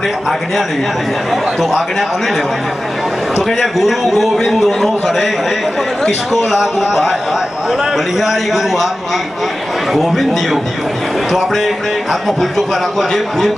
આપણે આજ્ઞા લેવી તો આજ્ઞા કોને લેવાની. તો કે જે ગુરુ ગોવિંદ દોનો કરે કિસકો લાગુ પાય, બલિહારી ગુરુ આપકી ગોવિંદ દિયો તો આપણે આત્મા ફૂલચો પર રાખો, જે ગુરુ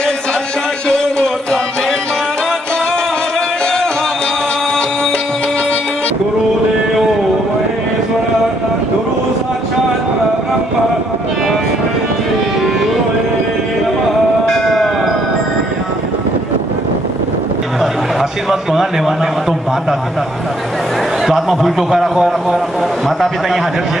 माता पिता यहाँ हाजिर थे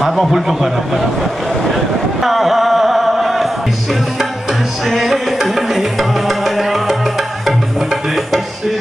महात्मा फूल चुका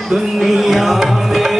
दुनिया में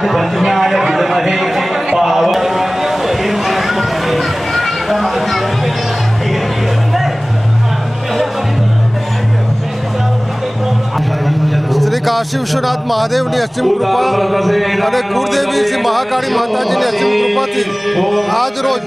વિદ્મહે શ્રી કાશી વિશ્વનાથ મહાદેવની અસીમ કૃપા અને કુળદેવી શ્રી મહાકાળી માતાજીની અસીમ કૃપાથી આજ રોજ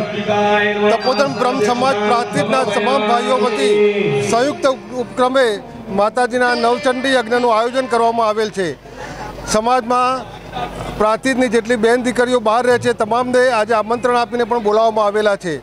તપોધન બ્રહ્મ સમાજ પ્રાંતિજના તમામ ભાઈઓ વતી સંયુક્ત ઉપક્રમે માતાજીના નવચંડી યજ્ઞનું આયોજન કરવામાં આવેલ છે. સમાજમાં પ્રાંતિજની જેટલી બેન દીકરીઓ બહાર રહે છે, તમામને આજે આમંત્રણ આપીને પણ બોલાવવામાં આવેલા છે.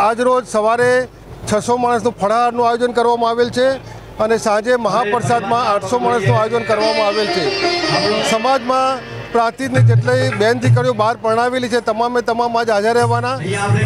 આજ રોજ સવારે છસો માણસનું ફળાહારનું આયોજન કરવામાં આવેલ છે અને સાંજે મહાપ્રસાદમાં આઠસો માણસનું આયોજન કરવામાં આવેલ છે. સમાજમાં પ્રાંતિજની જેટલી બેન દીકરીઓ બહાર પરણાવેલી છે, તમામે તમામ આજ હાજર રહેવાના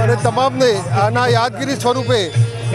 અને તમામને આના યાદગીરી સ્વરૂપે,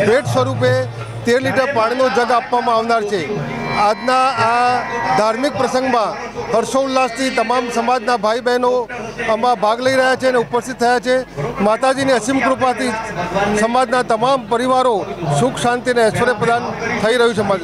ભેટ સ્વરૂપે તેર લીટર પાણીનો જગ આપવામાં આવનાર છે. આજના આ ધાર્મિક પ્રસંગમાં હર્ષોલ્લાસથી તમામ સમાજના ભાઈ બહેનો આમાં ભાગ લઈ રહ્યા છે અને ઉપસ્થિત થયા છે. માતાજીની અસીમ કૃપાથી સમાજના તમામ પરિવારો સુખ શાંતિ અને ઐશ્વર્ય પ્રદાન થઈ રહ્યું છે માત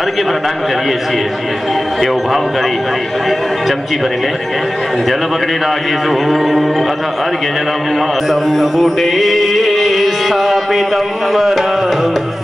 અર્ઘ્ય પ્રદાન કરીએ છીએ. એવો ભાવ કરી ચમચી ભરીને જલ પકડી રાખીશું અથ અર્ઘ્ય જલમ સંપુટે સ્થાપિતમ વરમ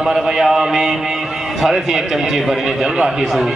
સમર્પયામિ ફરીથી એક ચમચી ભરીને જલ રાખીશું.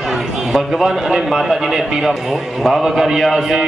ભગવાન અને માતાજીને પીવા ભાવ કર્યા છે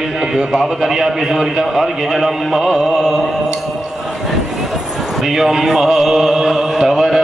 ભાવ કર્યા આપીશું અર્ઘ્ય જલમ પ્રિયમ. તવર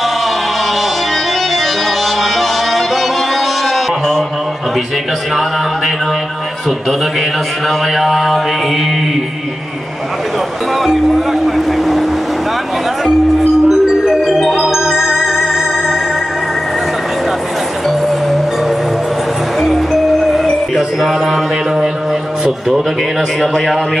શુદ્ધોદકેન સ્નપયામિ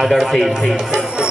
આગળથી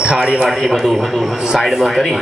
થાળી વાટી બધું સાઈડમાં કરી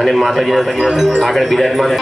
અને માતાજીને આગળ બિરાજમાન.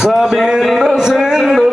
સબિંદુ સિંધુ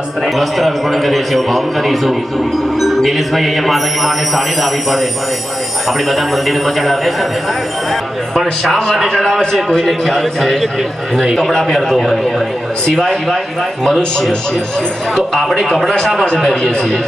વસ્ત્રે વસ્ત્ર અર્પણ કરીએ છીએ ભાવ કરીશું. નિલેશભાઈ અહીંયા માતાજી માને સાડી લાવી પડે. આપણે બધા મંદિરમાં ચડાવે છે પણ શા માટે ચડાવે છે કોઈને ખ્યાલ છે? નહીં. કપડા પહેરતો હોય. સિવાય મનુષ્ય. તો આપણે કપડા શા માટે પહેરીએ છીએ?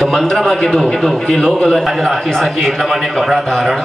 તો મંત્રમાં કીધું કીધું કે લોક રાખી શકીએ એટલા માટે કપડા ધારણ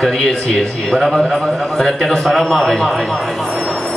કરીએ છીએ. બરાબર? અને અત્યારે શરમ આવે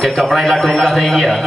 કે કપડા એટલા ટૂંકા થઈ ગયા.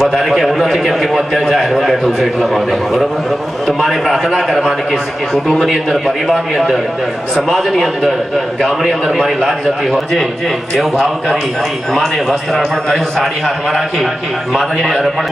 વધારે કેવું નથી કેમ કે હું અત્યારે જાહેરમાં બેઠું છું એટલા માટે. બરોબર? તો મારે પ્રાર્થના કરવાની કે કુટુંબની અંદર, પરિવારની અંદર, સમાજની અંદર, ગામની અંદર મારી લાજ જતી હોય. છે એવો ભાવ કરી માને વસ્ત્ર અર્પણ કરી સાડી હાથમાં રાખી માતાજીને અર્પણ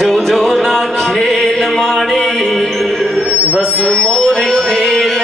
જો જો ના ખેલ માણી બસ મોરે ખેલતા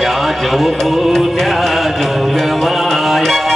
ત્યાં જોવું ત્યાં જોગમાયા.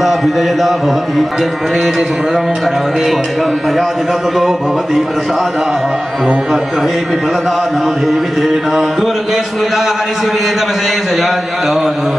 माता विजयदा भवति यत्प्रवेदि सुप्रदम करवदे स्वर्गं भयादिन ततो भवति प्रसादाः। लोकत्रयेऽपि फलदा नो देवि तेन दुर्गे स्मृता हरिशिवेदवशे सजातो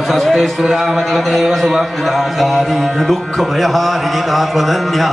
स्वस्ति स्मृतामतिवदेव सुवक्ता दारिद्र दुःखभयहारिजितात्वधन्या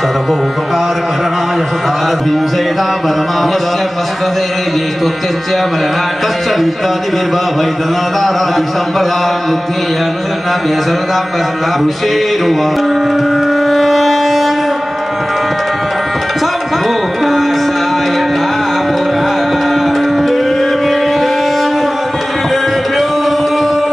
यस्य सदारभिंसेदा परमावस्य स्तुत्यस्य बलनाटस्य वित्तादिभिर्भावैतनादारादि सम्प्रदाय बुद्धि अनुसन्नाभ्य सर्वदा प्रसन्ना। 그대로 와. 3, 3, 5,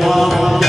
花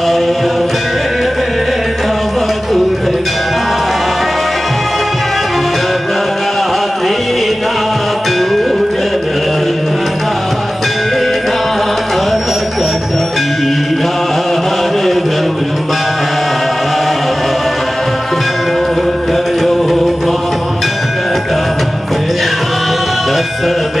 Yes,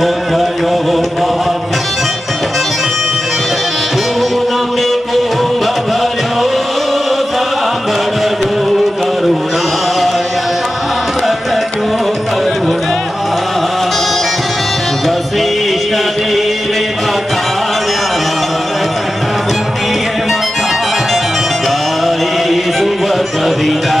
يدا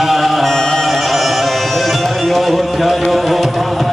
يوه كارو او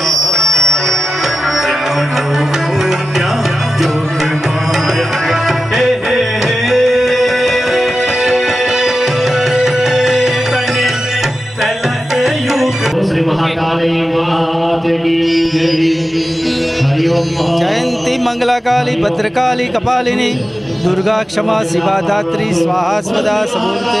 કપાલિની દુર્ગા ક્ષમા શિવાધાત્રી સ્વાહા સ્વદા સમૂર્તે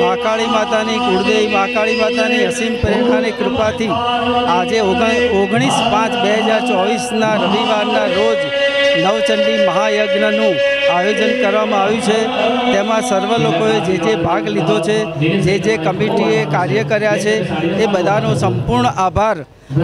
મહાકાળી માતાની કુળદેવી મહાકાળી માતાની અસીમ પ્રેરણાની કૃપાથી આજે ઓગણીસ પાંચ બે હજાર ચોવીસના રવિવારના રોજ નવચંડી મહાયજ્ઞનું આયોજન કરવામાં આવ્યું છે. તેમાં સર્વ લોકોએ જે જે ભાગ લીધો છે, જે જે કમિટીએ કાર્ય કર્યા છે, એ બધાનો સંપૂર્ણ આભાર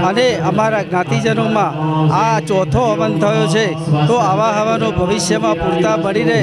અને અમારા જ્ઞાતિજનોમાં આ ચોથો હવન થયો છે, તો આવા હવાનો ભવિષ્યમાં પૂરતા મળી રહે.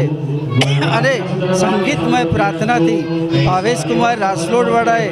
અને સંગીતમય પ્રાર્થનાથી ભાવેશકુમાર રાસલોડવાળાએ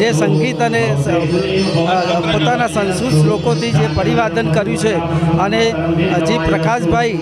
જે સંગીત અને પોતાના સંસ્કૃત શ્લોકોથી જે પરિવાદન કર્યું છે અને જે પ્રકાશભાઈ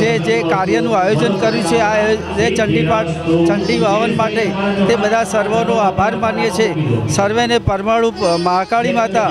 જે જે કાર્યનું આયોજન કર્યું છે, આ જે ચંડીપાઠ ચંડી હવન માટે તે બધા સર્વનો આભાર માનીએ છીએ સર્વેને પરમાણુ, મહાકાળી માતા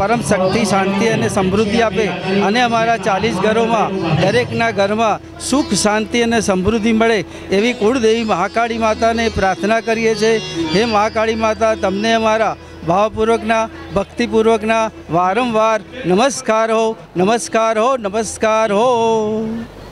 પરમ શક્તિ, શાંતિ અને સમૃદ્ધિ આપે. અને અમારા ચાલીસ ઘરોમાં, દરેકના ઘરમાં સુખ, શાંતિ અને સમૃદ્ધિ મળે એવી કુળદેવી મહાકાળી માતાને પ્રાર્થના કરીએ છીએ હે મહાકાળી માતા, તમને અમારા ભાવપૂર્વકના, ભક્તિપૂર્વકના વારંવાર નમસ્કાર હો નમસ્કાર હો નમસ્કાર હો.